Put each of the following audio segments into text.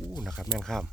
อู้นะครับ แมงข้าม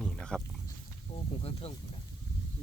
นี่นะครับโอ้ผมเครื่องเทิง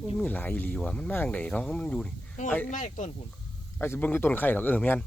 นี่มีหลายอีหลีว่ะมันมากเลยเนาะมันอยู่นี่โอ้ไอ้ยมาจากต้นหุ่นไอ้สิเบิ่งอยู่ต้นไข่ดอกเออแม่น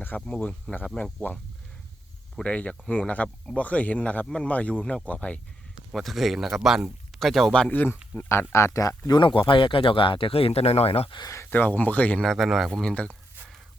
นะครับมาเบิ่งนะครับ แมงกวางผู้ใดอยากหูนะครับบ่เคยเห็นนะครับ มันมาอยู่น้ำกว่าไผ่ว่าถ้าเคยเห็นนะครับ บ้านก็เจ้าบ้านอื่น อาจอาจจะอยู่น้ำกว่าไผ่ก็เจ้าก็อาจจะเคยเห็นแต่น้อยๆเนาะแต่ว่าผมบ่เคยเห็นนะแต่น้อยผมเห็นแต่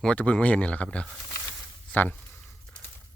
หัวจะเพิ่งไม่เห็นนี่แหละครับเด้อสัน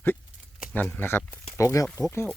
เฮ้ยนั่นนะครับ ตกแล้วตกแล้ว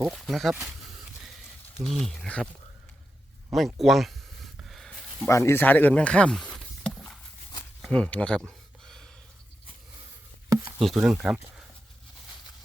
ตกนะครับ นี่นะครับแมงกวางบ้านอีสานเอื่นแมงข้ามอืมนะครับ นี่ตัวหนึงครับ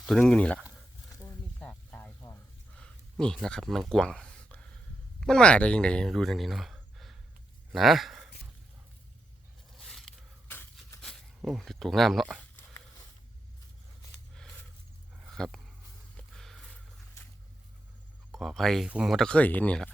ตัวหนึงอยู่นี่ละโอ้ยมีสาบตายพร้อมนี่นะครับแมันกวางมันมาได้ยังไงดูทางนี้เนาะนะโอ้ตัวงามเนาะครับ ขออภัยผมมัวแต่เคยเห็นนี่แหละ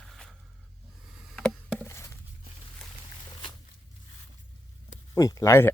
อุ้ยหลายแท้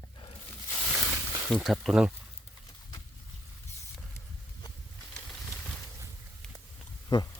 นี่ครับตัวนึง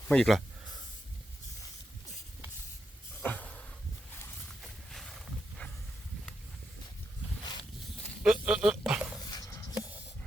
ไม่อีกเหรอเอ๊ะเอ๊ะเอ๊ะ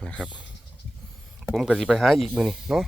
นะครับ ผมก็สิไปหาอีกมือนี่เนาะ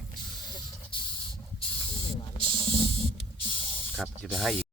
ครับจะไปหาอีก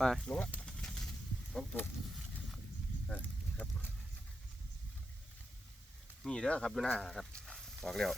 ไปลงละลงตัวอะครับนี่เด้อครับดูหน้าครับบอกแล้ว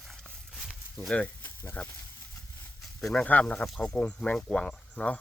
นี่เลยนะครับ เป็นแมงข้ามนะครับ เขากงแมงกวางเนาะ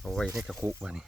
เอาไว้ในกระคุวะนี่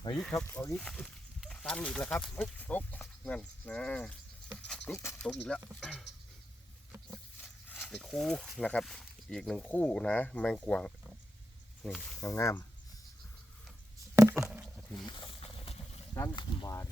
เอาอีกครับเอาอีกตันอีกแล้วครับเฮ้ยตกนั่นนะนี่ตกอีกแล้วอีกคู่นะครับ อีกหนึ่งคู่นะ แมงกวาง นี่งามๆร้านหวาน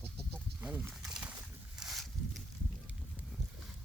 ปุ๊บปุ๊บปุ๊บนั่น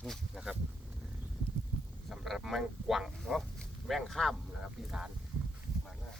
นี่นะครับสำหรับแมงกวังเนาะแมงข้ามนะครับพี่สารมาหน้า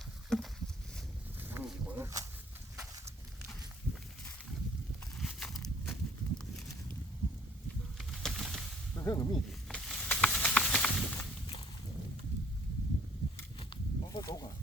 นี่เหมือนเรื่องกับมีดดิมัน ก็ตกอะ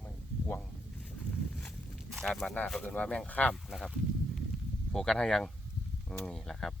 ไม่กวงการมาหน้าเขาเอินว่าแม่งข้ามนะครับโฟกัสให้ยังนี่แหละครับ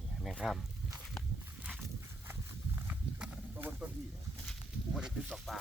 นี่แม่งข้ามต้นต้นที่กูไม่ได้ติดตอกปลา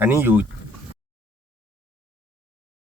อันนี้อยู่